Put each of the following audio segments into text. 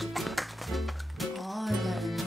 るああだよね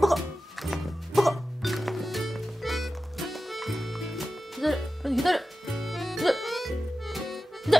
バカ。バカ。左左左左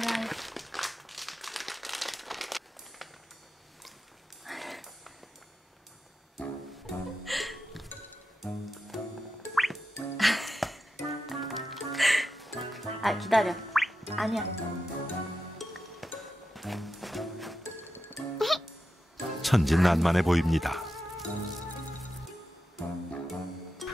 만해. 아 기다려. 아니야. 천진난만해 보입니다.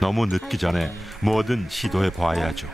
너무 늦기 전에 뭐든 시도해 봐야죠.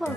똑바로.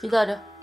기다려.